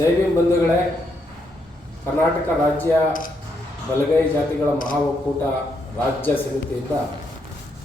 ಜೈ ಭೀಮ್ ಬಂಧುಗಳೇ, ಕರ್ನಾಟಕ ರಾಜ್ಯ ಬಲಗೈ ಜಾತಿಗಳ ಮಹಾ ಒಕ್ಕೂಟ ರಾಜ್ಯ ಸಮಿತಿಯಿಂದ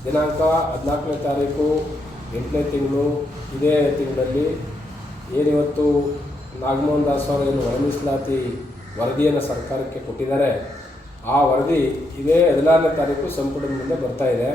ದಿನಾಂಕ ಹದಿನಾಲ್ಕನೇ ತಾರೀಕು ಎಂಟನೇ ತಿಂಗಳು ಇದೇ ತಿಂಗಳಲ್ಲಿ ಏನಿವತ್ತು ನಾಗಮೋಹನ್ ದಾಸ್ ಅವರೇನು ಮೀಸಲಾತಿ ವರದಿಯನ್ನು ಸರ್ಕಾರಕ್ಕೆ ಕೊಟ್ಟಿದ್ದಾರೆ. ಆ ವರದಿ ಇದೇ ಹದಿನಾರನೇ ತಾರೀಕು ಸಂಪುಟದ ಮುಂದೆ ಬರ್ತಾ ಇದೆ.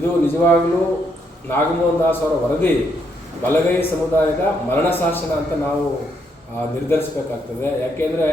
ಇದು ನಿಜವಾಗಲೂ ನಾಗಮೋಹನ್ ದಾಸ್ ಅವರ ವರದಿ ಬಲಗೈ ಸಮುದಾಯದ ಮರಣ ಶಾಸನ ಅಂತ ನಾವು ನಿರ್ಧರಿಸಬೇಕಾಗ್ತದೆ. ಯಾಕೆಂದರೆ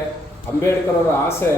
ಅಂಬೇಡ್ಕರ್ ಅವರ ಆಸೆ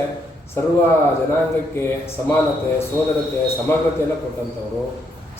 ಸರ್ವ ಜನಾಂಗಕ್ಕೆ ಸಮಾನತೆ, ಸೋದರತೆ, ಸಮಗ್ರತೆಯನ್ನು ಕೊಟ್ಟಂಥವ್ರು.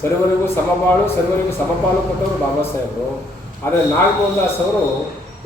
ಸರ್ವರಿಗೂ ಸಮಬಾಳು, ಸರ್ವರಿಗೂ ಸಮಪಾಲು ಕೊಟ್ಟವರು ಬಾಬಾ ಸಾಹೇಬರು. ಆದರೆ ದಾಸ್ ಅವರು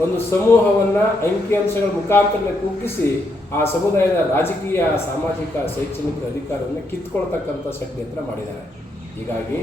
ಒಂದು ಸಮೂಹವನ್ನು ಅಂಕಿಅಂಶಗಳ ಮುಖಾಂತರ ಕುಗ್ಗಿಸಿ ಆ ಸಮುದಾಯದ ರಾಜಕೀಯ, ಸಾಮಾಜಿಕ, ಶೈಕ್ಷಣಿಕ ಅಧಿಕಾರವನ್ನು ಕಿತ್ಕೊಳ್ತಕ್ಕಂಥ ಷಡ್ಯಂತ್ರ ಮಾಡಿದ್ದಾರೆ. ಹೀಗಾಗಿ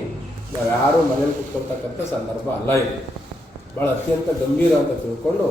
ನಾವು ಯಾರೂ ಮನೇಲಿ ಕುತ್ಕೊಳ್ತಕ್ಕಂಥ ಸಂದರ್ಭ ಅಲ್ಲ ಇದು ಭಾಳ ಅತ್ಯಂತ ಗಂಭೀರ ಅಂತ ತಿಳ್ಕೊಂಡು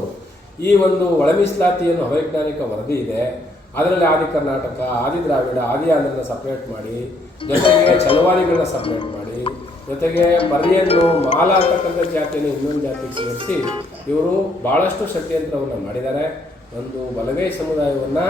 ಈ ಒಂದು ಒಳ ಮೀಸಲಾತಿಯನ್ನು ಅವೈಜ್ಞಾನಿಕ ವರದಿ ಇದೆ. ಅದರಲ್ಲಿ ಆದಿ ಕರ್ನಾಟಕ, ಆದಿ ದ್ರಾವಿಡ, ಆದಿ ಆಂಧ್ರನ ಸಪ್ರೇಟ್ ಮಾಡಿ, ಜೊತೆಗೆ ಚಲವಾದಿಗಳನ್ನ ಸಪ್ರೇಟ್ ಮಾಡಿ, ಜೊತೆಗೆ ಮರಿಯನ್ನು ಮಾಲ ಅಂತಕ್ಕಂಥ ಜಾತಿಯನ್ನು ಇನ್ನೊಂದು ಜಾತಿಗೆ ಸೇರಿಸಿ ಇವರು ಭಾಳಷ್ಟು ಷಡ್ಯಂತ್ರವನ್ನು ಮಾಡಿದ್ದಾರೆ. ಒಂದು ಬಲಗೈ ಸಮುದಾಯವನ್ನು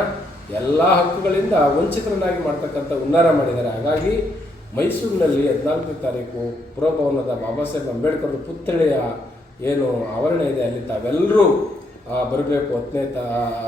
ಎಲ್ಲ ಹಕ್ಕುಗಳಿಂದ ವಂಚಿತರನ್ನಾಗಿ ಮಾಡ್ತಕ್ಕಂಥ ಉನ್ನಾರ ಮಾಡಿದ್ದಾರೆ. ಹಾಗಾಗಿ ಮೈಸೂರಿನಲ್ಲಿ ಹದಿನಾಲ್ಕನೇ ತಾರೀಕು ಪುರಭವನದ ಬಾಬಾ ಸಾಹೇಬ್ ಅಂಬೇಡ್ಕರ್ ಪುತ್ಥಳಿಯ ಏನು ಆವರಣ ಇದೆ, ಅಲ್ಲಿ ತಾವೆಲ್ಲರೂ ಬರಬೇಕು, ಹತ್ತನೇ ತ,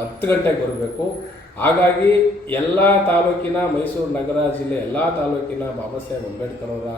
ಹತ್ತು ಗಂಟೆಗೆ ಬರಬೇಕು. ಹಾಗಾಗಿ ಎಲ್ಲ ತಾಲೂಕಿನ ಮೈಸೂರು ನಗರ ಜಿಲ್ಲೆ, ಎಲ್ಲ ತಾಲೂಕಿನ ಬಾಬಾ ಸಾಹೇಬ್ ಅಂಬೇಡ್ಕರ್ ಅವರ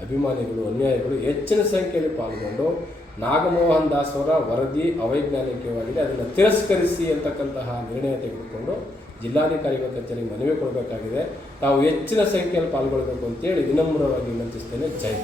ಅಭಿಮಾನಿಗಳು, ಅನ್ಯಾಯಗಳು ಹೆಚ್ಚಿನ ಸಂಖ್ಯೆಯಲ್ಲಿ ಪಾಲ್ಗೊಂಡು ನಾಗಮೋಹನ್ ದಾಸ್ ಅವರ ವರದಿ ಅವೈಜ್ಞಾನಿಕವಾಗಿದೆ. ಅದನ್ನು ತಿರಸ್ಕರಿಸಿ ಅಂತಕ್ಕಂತಹ ನಿರ್ಣಯ ತೆಗೆದುಕೊಂಡು ಜಿಲ್ಲಾಧಿಕಾರಿಗಳ ಕಚೇರಿಗೆ ಮನವಿ ಕೊಡಬೇಕಾಗಿದೆ. ತಾವು ಹೆಚ್ಚಿನ ಸಂಖ್ಯೆಯಲ್ಲಿ ಪಾಲ್ಗೊಳ್ಳಬೇಕು ಅಂತೇಳಿ ವಿನಮ್ರವಾಗಿ ವಿನಂತಿಸ್ತೇನೆ. ಜೈ.